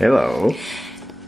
Hello.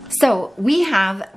So we have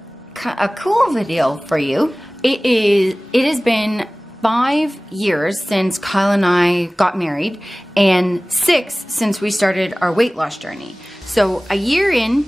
a cool video for you. It is. It has been five years since Kyle and I got married, and six since we started our weight loss journey. So a year in,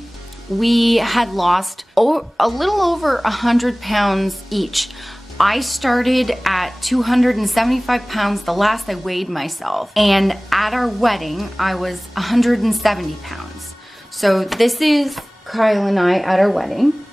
we had lost a little over a hundred pounds each. I started at 275 pounds the last I weighed myself. And at our wedding, I was 170 pounds. So this is Kyle and I at our wedding.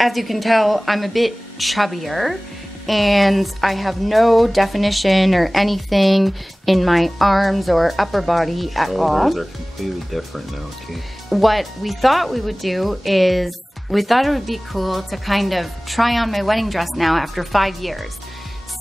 As you can tell, I'm a bit chubbier and I have no definition or anything in my arms or upper body at Shoulders all. are completely different now too. What we thought we would do is we thought it would be cool to kind of try on my wedding dress now after five years.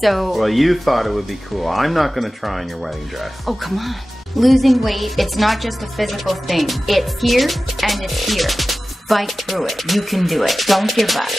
So, Well, you thought it would be cool. I'm not going to try on your wedding dress. oh, come on. Losing weight, it's not just a physical thing. It's here and it's here. Fight through it. You can do it. Don't give up.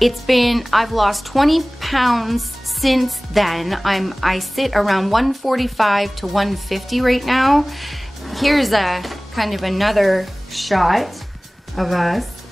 It's been, I've lost 20 pounds since then. I'm, I sit around 145 to 150 right now. Here's a kind of another shot of us.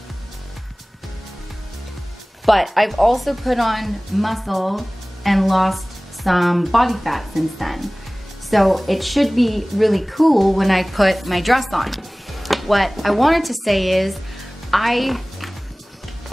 But I've also put on muscle and lost some body fat since then. So it should be really cool when I put my dress on. What I wanted to say is I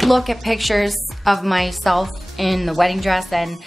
look at pictures of myself in the wedding dress and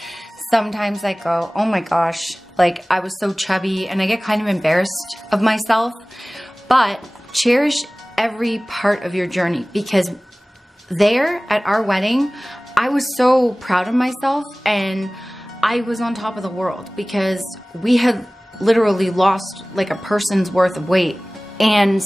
sometimes I go, oh my gosh, like I was so chubby and I get kind of embarrassed of myself. But cherish every part of your journey because there at our wedding, I was so proud of myself and I was on top of the world because we had literally lost like a person's worth of weight. And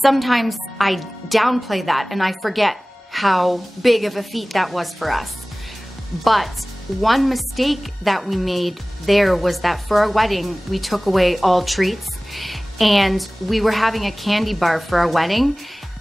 sometimes I downplay that and I forget how big of a feat that was for us. But one mistake that we made there was that for our wedding, we took away all treats and we were having a candy bar for our wedding.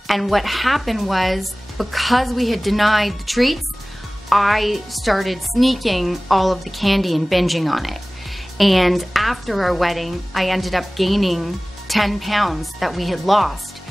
And what happened was because we had denied the treats, I started sneaking all of the candy and binging on it. And after our wedding, I ended up gaining 10 pounds that we had lost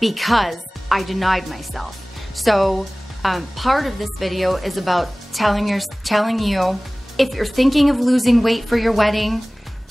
because I denied myself. So um, part of this video is about telling your telling you if you're thinking of losing weight for your wedding,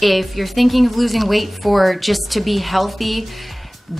if you're thinking of losing weight for just to be healthy,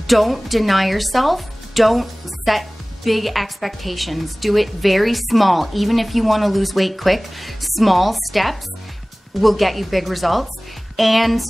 don't deny yourself. Don't set big expectations. Do it very small. Even if you want to lose weight quick, small steps will get you big results. And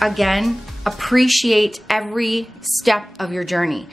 again, appreciate every step of your journey.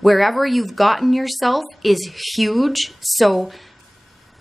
Wherever you've gotten yourself is huge. So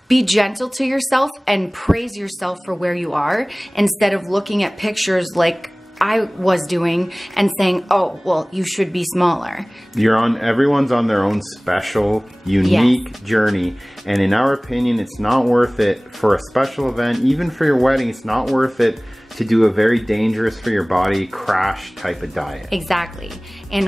be gentle to yourself and praise yourself for where you are instead of looking at pictures like I was doing and saying, oh, well, you should be smaller. You're on, everyone's on their own special, unique journey. And in our opinion, it's not worth it for a special event, even for your wedding, it's not worth it to do a very dangerous for your body crash type of diet. Exactly. And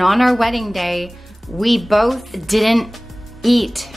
on our wedding day, we both didn't eat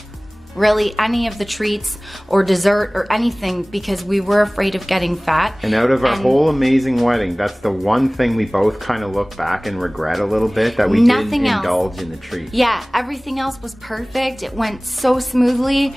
really any of the treats or dessert or anything because we were afraid of getting fat. And out of our And- whole amazing wedding, that's the one thing we both kind of look back and regret a little bit that we Nothing didn't else. indulge in the treats. Yeah, everything else was perfect. It went so smoothly,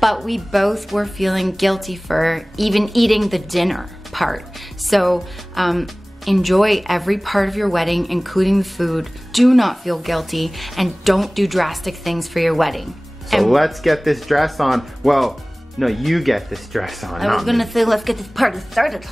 but we both were feeling guilty for even eating the dinner part. So, um, enjoy every part of your wedding, including the food. Do not feel guilty and don't do drastic things for your wedding. So And let's get this dress on. Well, no, you get this dress on. I was gonna me. say, let's get this party started.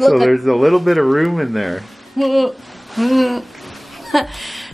So there's a little bit of room in there.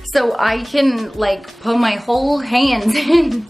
so I can like put my whole hand in.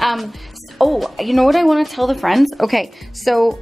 Um, oh, you know what I want to tell the friends? Okay, so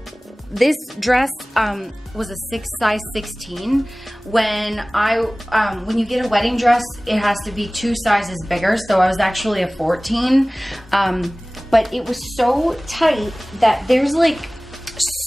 this dress um, was a six size 16. When I um, when you get a wedding dress, it has to be two sizes bigger. So I was actually a 14. Um, but it was so tight that there's like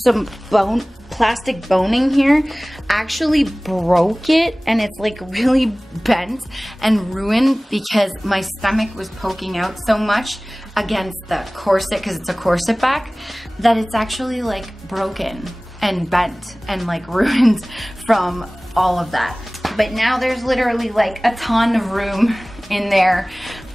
some bone plastic boning here actually broke it and it's like really bent and ruined because my stomach was poking out so much against the corset because it's a corset back that it's actually like broken and bent and like ruined from all of that. But now there's literally like a ton of room in there.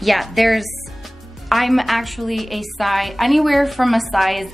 Yeah, there's, I'm actually a size, anywhere from a size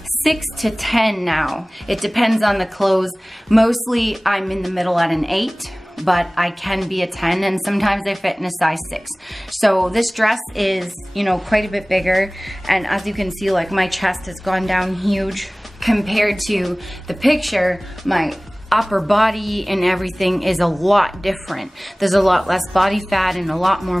six to 10 now. It depends on the clothes. Mostly I'm in the middle at an eight, but I can be a 10 and sometimes I fit in a size six. So this dress is, you know, quite a bit bigger. And as you can see, like my chest has gone down huge compared to the picture. My upper body and everything is a lot different. There's a lot less body fat and a lot more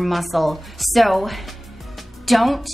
muscle. So don't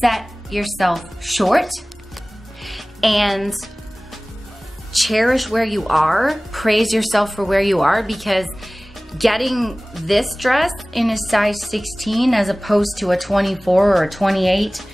set yourself short and cherish where you are, praise yourself for where you are because getting this dress in a size 16 as opposed to a 24 or a 28,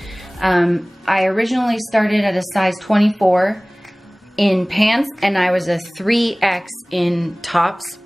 um, I originally started at a size 24 in pants and I was a 3X in tops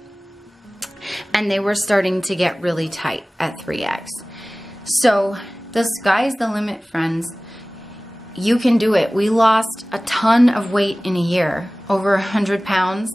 and they were starting to get really tight at 3X. So the sky's the limit, friends you can do it. We lost a ton of weight in a year, over 100 pounds.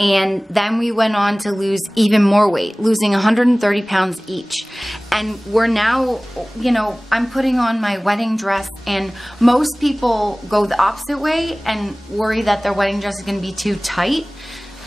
And then we went on to lose even more weight, losing 130 pounds each. And we're now, you know, I'm putting on my wedding dress, and most people go the opposite way and worry that their wedding dress is gonna be too tight.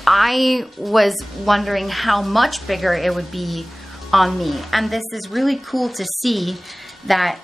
I was wondering how much bigger it would be on me. And this is really cool to see that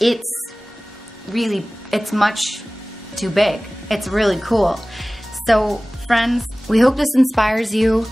it's really, it's much too big. It's really cool. So friends, we hope this inspires you.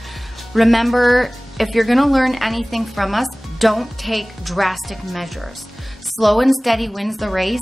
Remember, if you're gonna learn anything from us, don't take drastic measures. Slow and steady wins the race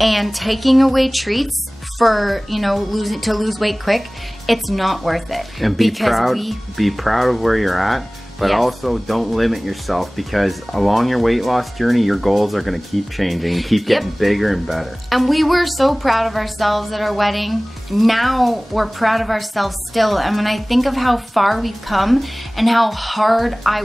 and taking away treats for, you know, losing to lose weight quick, it's not worth it. And be proud we, be proud of where you're at but yes. also don't limit yourself because along your weight loss journey, your goals are going to keep changing keep getting yep. bigger and better. And we were so proud of ourselves at our wedding. Now we're proud of ourselves still. And when I think of how far we've come and how hard I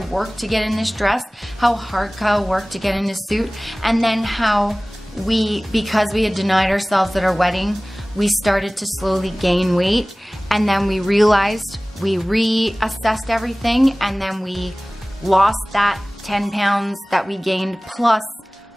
worked to get in this dress, how hard Kyle worked to get in this suit, and then how we, because we had denied ourselves at our wedding, we started to slowly gain weight. And then we realized we reassessed everything and then we lost that 10 pounds that we gained plus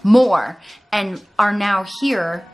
more and are now here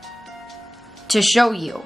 to show you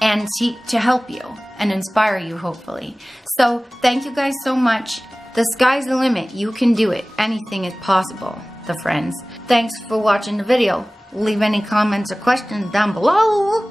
and to, to help you and inspire you hopefully. So thank you guys so much. The sky's the limit. You can do it. Anything is possible, the friends. Thanks for watching the video. Leave any comments or questions down below.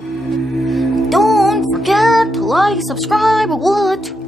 Don't forget to like, subscribe, or what?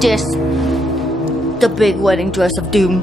This, the big wedding dress of doom.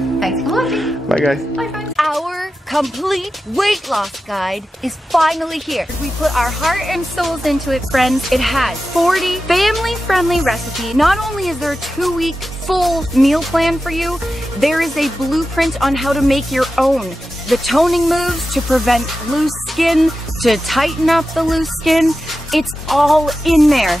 Thanks for watching. Bye guys. Bye friends. Our complete weight loss guide is finally here. We put our heart and souls into it, friends. It has 40 family-friendly recipe. Not only is there a two-week full meal plan for you, there is a blueprint on how to make your own. The toning moves to prevent loose skin, to tighten up the loose skin. It's all in there.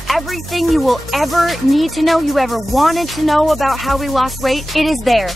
Everything you will ever need to know, you ever wanted to know about how we lost weight, it is there.